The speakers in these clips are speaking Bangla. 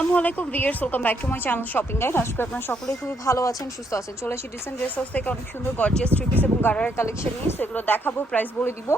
আসসালামু আলাইকুম viewers welcome back to my channel shopping guide আজকে আপনারা সকলেই খুবই ভালো আছেন সুস্থ আছেন। চলে আসি ডিসেন্ট ড্রেস হাউস থেকে অনেক সুন্দর গর্জিয়াস থ্রি পিস এবং গাড়ার কালেকশন নিয়ে। সেগুলো দেখাবো প্রাইস বলে দিব।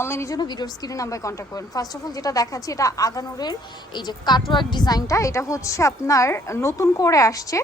অনলাইনের জন্য ভিডিওর স্ক্রিনে নাম্বার কন্ট্যাক্ট করুন। ফার্স্ট অফ অল যেটা দেখাচ্ছি এটা আগানোরের এই যে কাটওয়ার্ক ডিজাইনটা এটা হচ্ছে আপনার নতুন করে আসছে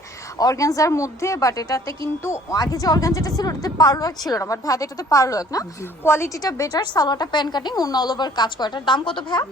অর্গানজার মধ্যে বাট এটাতে কিন্তু আগে যে অর্গানজাটা ছিল ওটাতে পার্লোয়াক ছিল না। বাট ভাই এটাতে পার্লোয়াক না? কোয়ালিটিটা বেটার সালোয়ারটা প্যান কাটিং অন্য অল ওভার কাজ করে। এটার দাম কত ভাইয়া?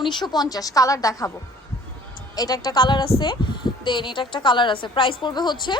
উনিশশো পঞ্চাশ। কালার দেখাবো। এটা একটা কালার আছে দেন এটা একটা কালার আছে। প্রাইস পড়বে হচ্ছে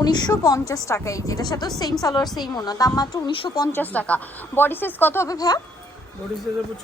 উনিশশো পঞ্চাশ টাকা এই যেটার সাথে সেম সালোয়ার সেম ওনা দাম মাত্র উনিশশো পঞ্চাশ টাকা। বডি সাইজ কত হবে ভাইয়া? হবে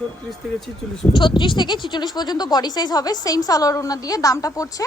ছত্রিশ থেকে ছিচল্লিশ পর্যন্ত। বডি সাইজ হবে সেম সালোয়ার ওনা দিয়ে দামটা পড়ছে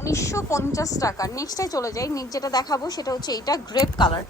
উনিশশো পঞ্চাশ। টাকা। নেক্সটে চলে যাই নেক্সট যেটা দেখাবো সেটা হচ্ছে এইটা গ্রেপ কালার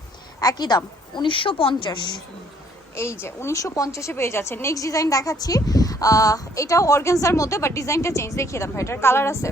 একই দাম উনিশশো পঞ্চাশ। এই যে উনিশশো পঞ্চাশে পেয়ে যাচ্ছে। নেক্সট ডিজাইন দেখাচ্ছি এটাও অর্গেন্সার মধ্যে বাট ডিজাইনটা চেঞ্জ দেখিয়ে দাম ভাই এটার কালার আছে।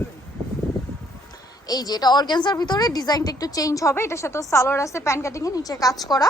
এই যে এটা অর্গেন্সার ভিতরে ডিজাইনটা একটু চেঞ্জ হবে এটার সাথে সালোয়ার আছে প্যান কাটিং নিচে কাজ করা।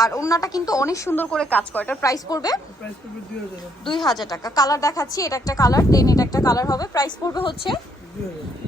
আর ওন্নাটা কিন্তু অনেক সুন্দর করে কাজ করা এটার প্রাইস পড়বে দুই হাজার টাকা। কালার দেখাচ্ছি এটা একটা কালার দেন এটা একটা কালার হবে প্রাইস পড়বে হচ্ছে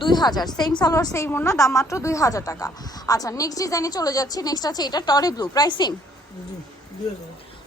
দুই হাজার। সেম সালোয়ার সেম ওন্না দাম মাত্র দুই হাজার টাকা। আচ্ছা নেক্সট ডিজাইনে চলে যাচ্ছি নেক্সট আছে এটা টরে ব্লু প্রাইস সেম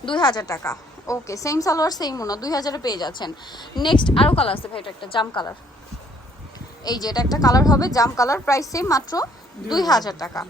দুই হাজার টাকা। ওকে সেম সালোয়ার সেম ওনা দুই হাজারে পেয়ে যাচ্ছেন। নেক্সট আরও কালার আছে ভাই, এটা একটা জাম কালার এই যে এটা একটা কালার হবে, জাম কালার প্রাইস সেম মাত্র দুই হাজার টাকা।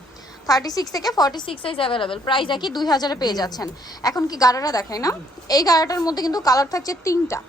থার্টি সিক্স থেকে forty six size available price একই দুই হাজারে পেয়ে যাচ্ছেন। এখন কি গাড়াটা দেখাই না? এই গাড়াটার মধ্যে কিন্তু কালার থাকছে তিনটা।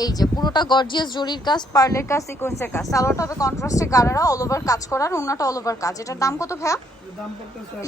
এই যে পুরোটা গর্জিয়াস জরির কাজ পার্লের কাজ সিকোয়েন্সের কাজ। সালোয়ারটা হবে কন্ট্রাস্টে গাড়ারা অল ওভার কাজ করার অন্যটা অল ওভার কাজ। এটার দাম কত ভাইয়া? দাম পড়তে স্যার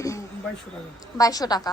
বাইশশো টাকা।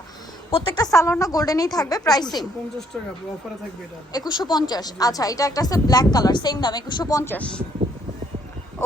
প্রত্যেকটা সালোয়ার না গোল্ডেনই থাকবে প্রাইস সেম টাকা অফারে থাকবে এটা। একুশশো পঞ্চাশ। আচ্ছা এটা একটা আছে ব্ল্যাক কালার সেম দাম একুশশো পঞ্চাশ।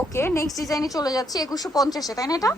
ওকে নেক্সট ডিজাইনে চলে যাচ্ছি একুশশো পঞ্চাশে তাই না এটা?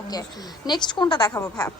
ওকে নেক্সট কোনটা দেখাবো ভ্যাপ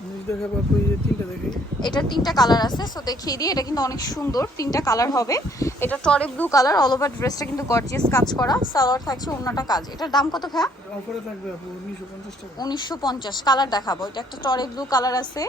এটার তিনটা কালার আছে সো দেখিয়ে দিই এটা কিন্তু অনেক সুন্দর তিনটা কালার হবে। এটা টরে ব্লু কালার অল ওভার ড্রেসটা কিন্তু গর্জিয়াস কাজ করা সালোয়ার থাকছে অন্যটা কাজ। এটার দাম কত ভ্যা অফারে থাকবে আপনি উনিশশো পঞ্চাশ টাকা। উনিশশো পঞ্চাশ কালার দেখাবো। এটা একটা টরে ব্লু কালার আছে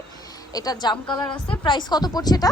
এটা জাম কালার আছে। প্রাইস কত পড়ছে এটা?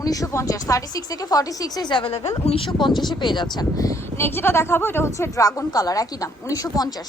উনিশশো পঞ্চাশ। থার্টি সিক্স থেকে ফর্টি সিক্স ইজ অ্যাভেলেবেল উনিশশো পঞ্চাশে পেয়ে যাচ্ছেন। নেক্সট যেটা দেখাবো এটা হচ্ছে ড্রাগন কালার একই দাম উনিশশো পঞ্চাশ।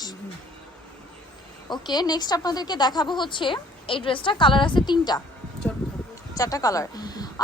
ওকে নেক্সট আপনাদেরকে দেখাবো হচ্ছে এই ড্রেসটা কালার আছে তিনটা। চারটা কালার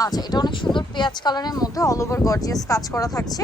আচ্ছা এটা অনেক সুন্দর পেঁয়াজ কালারের মধ্যে অল ওভার গর্জিয়াস কাজ করা থাকছে।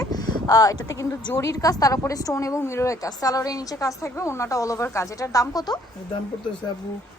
এটাতে কিন্তু জরির কাজ তার উপরে স্টোন এবং মিররের কাজ। স্যালোয়ারের নিচে কাজ থাকবে অন্যটা অল ওভার কাজ। এটার দাম কত? দাম পড়তেছে আপু ইয়া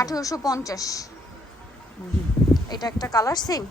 আঠারোশো পঞ্চাশ এটা একটা কালার সেম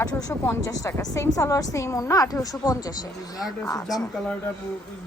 আঠারোশো পঞ্চাশ। টাকা। সেম সালোয়ার সেম অন্য আঠেরোশো পঞ্চাশে। আঠারোশো জাম কালারটা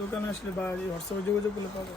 দোকানে আসলে বা হোয়াটসঅ্যাপে যোগাযোগ করলে পাবে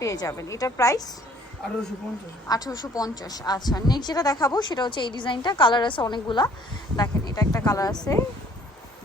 পেয়ে যাবেন। এটার প্রাইস আঠেরোশো পঞ্চাশ। আচ্ছা নেক্সট যেটা দেখাবো সেটা হচ্ছে এই ডিজাইনটা কালার আছে অনেকগুলা। দেখেন এটা একটা কালার আছে।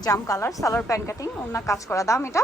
জাম কালার সালোয়ার প্যান্ট কাটিং অন্য কাজ করা। দাম এটা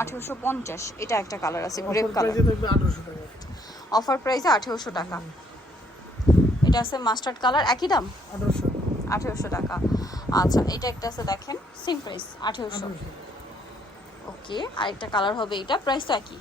আঠারোশো পঞ্চাশ। এটা একটা কালার আছে গ্রেপ অফার কালার। অফার প্রাইসে আঠেরোশো টাকা। এটা আছে মাস্টার্ড কালার একই দাম? আঠারোশো। টাকা। আচ্ছা এটা একটা আছে দেখেন সেম প্রাইস আঠেরোশো। ওকে আরেকটা কালার হবে এটা প্রাইস তো একই।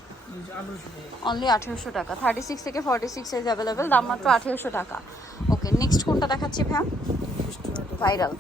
অনলি আঠেরোশো টাকা। থার্টি সিক্স থেকে ফর্টি সিক্স সাইজ অ্যাভেলেবেল দাম মাত্র আঠেরোশো টাকা। ওকে নেক্সট কোনটা দেখাচ্ছি ভ্যাম ভাইরাল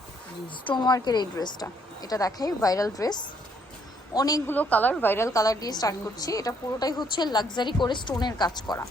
স্টোন ওয়ার্কের এই ড্রেসটা এটা দেখাই ভাইরাল ড্রেস অনেকগুলো কালার ভাইরাল কালার দিয়ে স্টার্ট করছি। এটা পুরোটাই হচ্ছে লাক্সারি করে স্টোনের কাজ করা।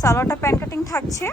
সালোয়ারটা প্যান কাটিং থাকছে।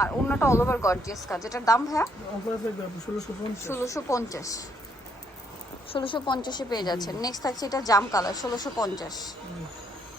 আর অন্যটা অল ওভার গর্জিয়াস কাজ। এটার দাম ভাইয়া? ষোলোশো পঞ্চাশ। ষোলোশো পঞ্চাশে পেয়ে যাচ্ছেন। নেক্সট থাকছে এটা জাম কালার ষোলোশো পঞ্চাশ।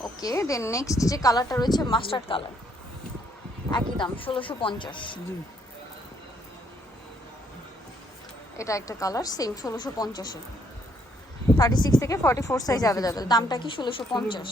ওকে দেন নেক্সট যে কালারটা রয়েছে মাস্টার্ড কালার একই দাম ষোলোশো পঞ্চাশ। এটা একটা কালার সেম ষোলোশো পঞ্চাশে। থার্টি সিক্স থেকে ফর্টি ফোর সাইজ অ্যাভেলেবেল দামটা কি ষোলোশো পঞ্চাশ?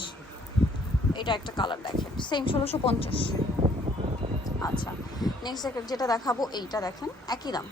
এটা একটা কালার দেখেন সেম ষোলোশো পঞ্চাশ। আচ্ছা নেক্সট যেটা দেখাবো এইটা দেখেন একই দাম।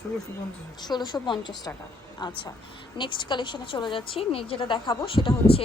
ষোলোশো পঞ্চাশ। ষোলোশো পঞ্চাশ টাকা। আচ্ছা নেক্সট কালেকশনে চলে যাচ্ছি। নেক্সট যেটা দেখাবো সেটা হচ্ছে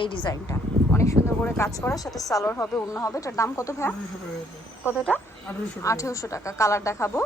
এই ডিজাইনটা অনেক সুন্দর করে কাজ করা সাথে সালোয়ার হবে অন্য হবে। এটার দাম কত ভাইয়া? কত এটা? আঠেরোশো টাকা। কালার দেখাবো।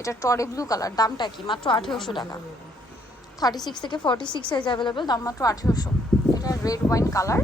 এটা টরে ব্লু কালার দামটা কি? মাত্র আঠেরোশো টাকা। থার্টি সিক্স থেকে ফর্টি সিক্স সাইজ অ্যাভেলেবেল দাম মাত্র আঠেরোশো। এটা রেড ওয়াইন কালার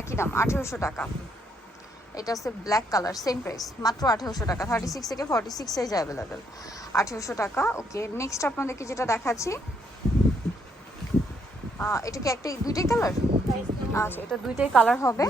একই দাম আঠেরোশো টাকা। এটা হচ্ছে ব্ল্যাক কালার সেম প্রাইস মাত্র আঠেরোশো টাকা। থার্টি সিক্স থেকে ফর্টি সিক্স সাইজ অ্যাভেলেবেল আঠেরোশো টাকা ওকে নেক্সট আপনাদেরকে যেটা দেখাচ্ছি এটা কি একটা দুইটাই কালার আচ্ছা এটা দুইটাই কালার হবে।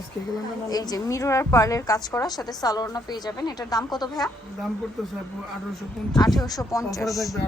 এই যে মিরর আর পার্লের কাজ করা সাথে সালোয়ারনা পেয়ে যাবেন। এটার দাম কত ভাইয়া? দাম আঠেরোশো অফারে পঞ্চাশ। থাকবে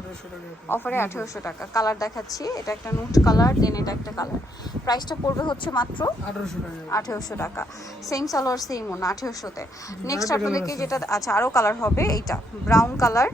আঠারোশো টাকা কালার দেখাচ্ছি। এটা একটা নুট কালার দেন এটা একটা কালার প্রাইসটা পড়বে হচ্ছে মাত্র আঠারোশো টাকা। আঠেরোশো টাকা। সেম সালোয়ার সেম ওনা আঠেরোশোতে। নেক্সট আরেকটা আপনাদেরকে যেটা আচ্ছা আরও কালার হবে। এইটা ব্রাউন কালার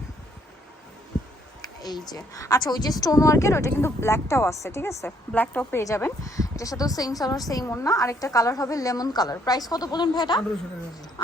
এই যে আচ্ছা ওই যে স্টোন ওয়ার্কের ওইটা কিন্তু ব্ল্যাকটাও আছে ঠিক আছে? ব্ল্যাকটাও পেয়ে যাবেন। এটার সাথেও সেম সালোয়ার সেম ওনা আরেকটা কালার হবে লেমন কালার প্রাইস কত বলেন ভাই এটা?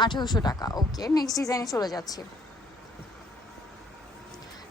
আঠারোশো টাকা। ওকে নেক্সট ডিজাইনে চলে যাচ্ছি।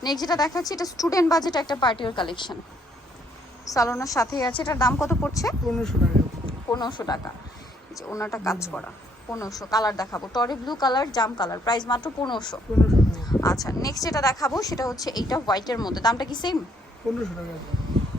নেক্সট যেটা দেখাচ্ছি এটা স্টুডেন্ট বাজেট একটা পার্টির কালেকশন সালোনার সাথেই আছে। এটার দাম কত পড়ছে? পনেরোশো টাকা। পনেরোশো টাকা। এই যে ওনাটা কাজ করা। পনেরোশো কালার দেখাবো। টরি ব্লু কালার জাম কালার। প্রাইস মাত্র পনেরোশো। আচ্ছা নেক্সট যেটা দেখাবো সেটা হচ্ছে এইটা হোয়াইটের মধ্যে। দামটা কি সেম পনেরোশো টাকা।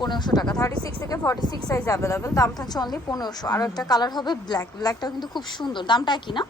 পনেরোশো টাকা। থার্টি সিক্স থেকে ফর্টি সিক্স সাইজ অ্যাভেলেবেল দাম থাকছে অনলি পনেরোশো। আর একটা কালার হবে ব্ল্যাক ব্ল্যাকটাও কিন্তু খুব সুন্দর। দামটা কি না?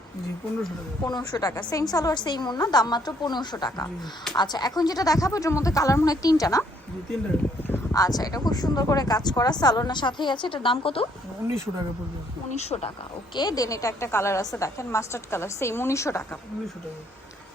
পনেরোশো টাকা। সেম সালোয়ার সেম না দাম মাত্র পনেরোশো টাকা। আচ্ছা এখন যেটা দেখাবো এটার মধ্যে কালার মনে হয় তিনটা না? আচ্ছা এটা খুব সুন্দর করে কাজ করা সালোয়ার সাথেই আছে। এটার দাম কত? উনিশশো টাকা পড়বে। উনিশশো টাকা ওকে। দেন এটা একটা কালার আছে দেখেন মাস্টার্ড কালার সেম উনিশশো টাকা। উনিশশো টাকা।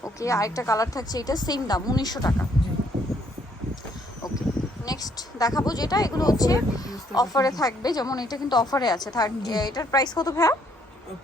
ওকে আরেকটা কালার থাকছে এটা সেম দাম উনিশশো টাকা। ওকে নেক্সট দেখাবো যেটা এগুলো হচ্ছে অফারে থাকবে যেমন এটা কিন্তু অফারে আছে। থার্ড এটার প্রাইস কত ভাইয়া?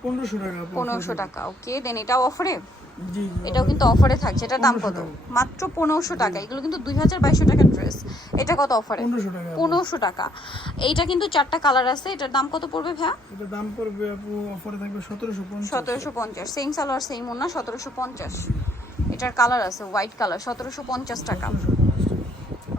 পনেরোশো টাকা। পনেরোশো টাকা। ওকে। দেন এটাও অফারে এটাও কিন্তু অফারে থাকছে। এটার দাম কত? মাত্র পনেরোশো টাকা। এগুলো কিন্তু দুই হাজার বাইশশো টাকার ড্রেস এটা কত অফারে পনেরোশো টাকা। এইটা কিন্তু চারটা কালার আছে। এটার দাম কত পড়বে ভাইয়া? এটা দাম পড়বে আপু অফারে থাকবে সতেরোশো পঞ্চাশ। সতেরোশো পঞ্চাশ। সেম সালোয়ার সেম ওনা সতেরোশো পঞ্চাশ। এটার কালার আছে হোয়াইট কালার সতেরোশো পঞ্চাশ টাকা।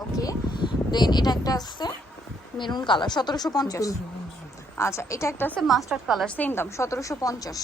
ওকে দেন এটা একটা আছে মেরুন কালার সতেরোশো পঞ্চাশ। আচ্ছা এটা একটা আছে মাস্টার্ড কালার সেম দাম সতেরোশো পঞ্চাশ।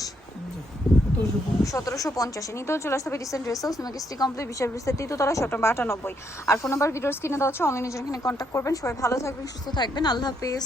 সতেরোশো পঞ্চাশ। নিতেও চলে আসতে হবে রিসেন্ট ড্রেসেও সিমাকি স্টি কমপ্লিট বিশাল বিস্তার তৃতীয়তলা সতেরো আটানব্বই। আর ফোন নাম্বার ভিডিওস কিনে দেওয়া হচ্ছে অনলাইনে যেখানে কন্ট্যাক্ট করবেন। সবাই ভালো থাকবেন, সুস্থ থাকবেন। আল্লাহ হাফিজ।